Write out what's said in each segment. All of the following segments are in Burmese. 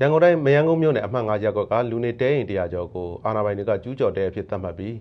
ရန်ကုန်တိုင်းမယန်းကုန်းမြို့နယ်အမှတ်9ရပ်ကွက်ကလူနေတဲအိမ်တရားကျော်ကိုအာဏာပိုင်တွေကကျူးကျော်တဲ့အဖြစ်သတ်မှတ်ပြီး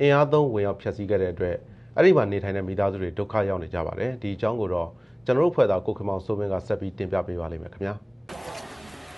အင်အားသုံးဝင်ရောက်ဖျက်ဆီးခဲ့တဲ့အတွက်အဲ့ဒီမှာနေထိုင်တဲ့မိသားစုတွေဒုက္ခရောက်နေကြပါတယ်ဒီအကြောင်းကိုတော့ကျွန်တော်တို့ဖွဲ့သားကိုခင်မောင်စိုးမင်းကဆက်ပြီးတင်ပြပေးပါလိမ့်မယ်ခင်ဗျာ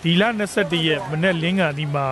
ဒီလ22ရက်မနေ့လင်းကန်ဒီမှာ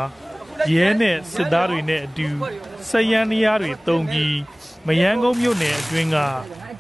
ရဲနဲ့စစ်သားတွေနဲ့အတူစက်ရန်နေရတွေတုံပြီးမယန်းကုန်းမြို့နယ်အတွင်းက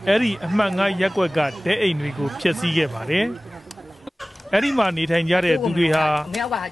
အဲ့ဒီအမှတ်9ရက်ကွက်ကတဲအိမ်တွေကိုဖျက်ဆီးခဲ့ပါတယ် အဲ့ဒီမှာနေထိုင်ကြတဲ့သူတွေဟာ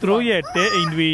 သူတို့ရဲ့တဲအိမ်တွေ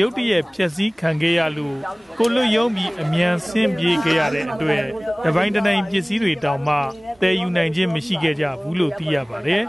ရုတ်တရက်ဖျက်ဆီးခံခဲ့ရလို့ကိုလွတ်ယုံပြီးအမြန်ဆင်းပြေးခဲ့ရတဲ့အတွက်တပိုင်းတနိုင်ပစ္စည်းတွေတောင်မှတည်ယူနိုင်ခြင်းမရှိခဲ့ကြဘူးလို့သိရပါတယ်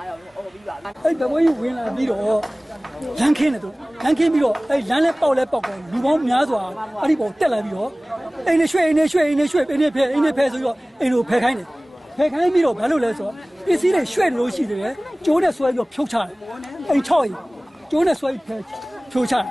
အဲ့တပွဲကြီးဝင်လာပြီးတော့လမ်းခင်းတယ်သူလမ်းခင်းပြီးတော့အဲ့လမ်းလဲပေါက်လဲပေါက်တယ်လူပေါင်းများစွာအဲ့ဒီပေါ်တက်လာပြီးတော့အိမ်နဲ့ရွှေ့အိမ်နဲ့ရွှေ့အိမ်နဲ့ရွှေ့အိမ်နဲ့ဖဲအိမ်နဲ့ဖဲဆိုပြီးတော့အိမ်ကိုဖဲခိုင်းတယ် ဖဲခိုင်းပြီးတော့ဘာလို့လဲဆိုတော့ပစ္စည်းတွေရွှေ့လို့ရှိတယ်ကျိုးနဲ့ဆွဲပြီးတော့ဖြုတ်ချတယ်အိမ်ချောက်ရင်ကျိုးနဲ့ဆွဲပြီးဖြုတ်ချတယ်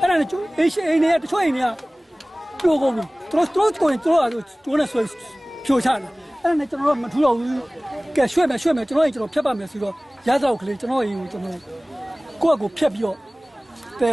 အဲ့ဒါနဲ့ကျိုးအိမ်ရှိအိမ်တွေကတချို့အိမ်တွေကပြိုကုန်ပြီသူတို့သူတို့ကိုယ်သူတို့ကကျိုးနဲ့ဆွဲဖြိုချတယ်အဲ့ဒါနဲ့ကျွန်တော်တို့မထူတော့ဘူးကဲရွှေ့မယ်ရွှေ့မယ်ကျွန်တော်အိမ်ကျွန်တော်ဖြတ်ပါမယ်ဆိုတော့ရသောက်ကလေးကျွန်တော်အိမ်ကိုကျွန်တော်ကိုယ့်အကိုဖြတ်ပြီးတော့တဲ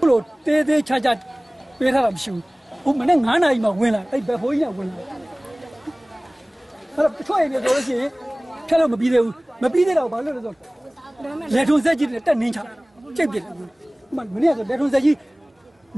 ဘလို့တဲတဲချာချာပေးထားတာမရှိဘူးဟိုမနေ့9နာရီမှဝင်လာအဲ့ဘယ်ဖိုးကြီးကဝင်လာ အဲ့တော့တချို့အိမ်တွေဆိုလို့ရှိရင်ဖြတ်လို့မပြီးသေးဘူးမပြီးသေးတော့ဘာလို့လဲဆိုတော့လက်ထုံဆက်ကြီးနဲ့တက်နင်းချကြိတ်ပြစ်တယ်ဟိုမနေ့ကဆိုလက်ထုံဆက်ကြီး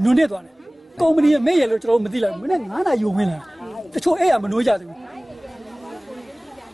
နုံနေသွားတယ်ကုမ္ပဏီရဲ့မေ့ရလို့ကျွန်တော်မသိလိုက်ဘူးမနေ့9နာရီဝင်လာတချို့အဲ့ရမနှိုးကြသေးဘူး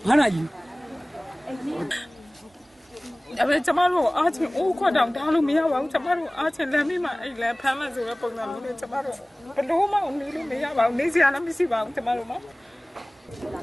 9နာရီအဲ့ဒါကျမတို့အားချင်းအိုးခွက်တောင်ထားလို့မရပါဘူးကျမတို့အားချင်းလမ်းမိမှာအဲ့လမ်းဖမ်းမှဆိုတဲ့ပုံစံမျိုးနဲ့ကျမတို့ဘလို့မှနေလို့မရပါဘူးနေစရာလည်းမရှိပါဘူးကျမတို့မှာ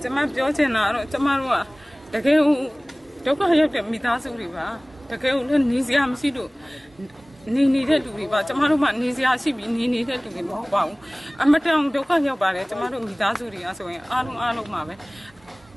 ကျမပြောချင်တာကတော့ကျမတို့ကတကယ်ဒုက္ခရောက်တဲ့မိသားစုတွေပါတကယ်လည်းနေစရာမရှိလို့နေနေတဲ့လူတွေပါကျမတို့မှနေစရာရှိပြီးနေနေတဲ့လူတွေမဟုတ်ပါဘူးအမတောင်ဒုက္ခရောက်ပါတယ်ကျမတို့မိသားစုတွေကဆိုရင်အားလုံးအားလုံးပါပဲ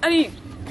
အဲ့ဒီ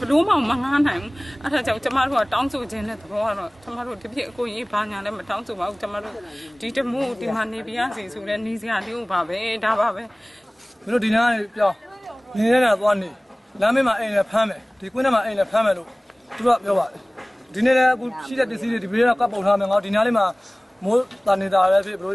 ဘလို့မှမငားနိုင်ဘူးအဲ့ဒါကြောင့်ကျမတို့ကတောင်းဆိုခြင်းတဲ့သဘောကတော့ကျမတို့ဒီပြည့်အကိုကြီးဘာညာလည်းမတောင်းဆိုပါဘူးကျမတို့ဒီတမှုဒီမှာနေပြရစီဆိုတဲ့နေစရာလေးကိုပါပဲဒါပါပဲမင်းတို့ဒီနားကနေပြောင်း နေနေတာသွားနေလမ်းမေးမှာအိမ်လည်းဖမ်းမယ်ဒီကွင်းထဲမှာအိမ်လည်းဖမ်းမယ်လို့သူကပြောပါတယ်ဒီနေ့လည်းအခုရှိတဲ့ပစ္စည်းတွေဒီဘေးကကပ်ပုံထားမယ်ငါဒီနားလေးမှာမိုးတာနေတာလည်းဖြစ်ဘလို့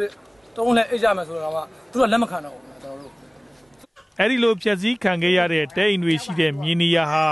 တုံးလည်းအိတ်ကြမယ်ဆိုတော့ကသူကလက်မခံတော့ဘူးကျွန်တော်တို့အဲ့ဒီလိုဖျက်ဆီးခံခဲ့ရတဲ့တဲအိမ်တွေရှိတဲ့မြေနေရာဟာ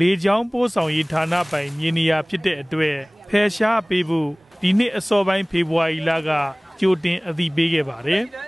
လေကြောင်းပို့ဆောင်ရေးဌာနပိုင်မြေနေရာဖြစ်တဲ့အတွက်ဖယ်ရှားပေးဖို့ဒီနှစ်အစောပိုင်းဖေဖော်ဝါရီလကကြိုတင်အသိပေးခဲ့ပါတယ်။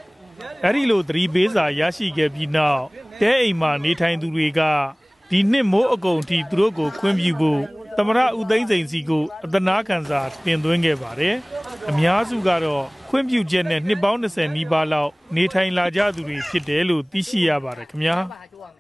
အဲ့ဒီလိုသတိပေးစာရရှိခဲ့ပြီးနောက်တဲအိမ်မှာနေထိုင်သူတွေကဒီနှစ်မိုးအကုံထိသူတို့ကိုခွင့်ပြုဖို့သမရဦးသိန်းစိန်စီကိုအတနာခံစာတင်သွင်းခဲ့ပါတယ်။အများစုကတော့ခွင့်ပြုချက်နဲ့နှစ်ပေါင်း20နီးပါးလောက်နေထိုင်လာကြသူတွေဖြစ်တယ်လို့သိရှိရပါတယ်ခင်ဗျာ။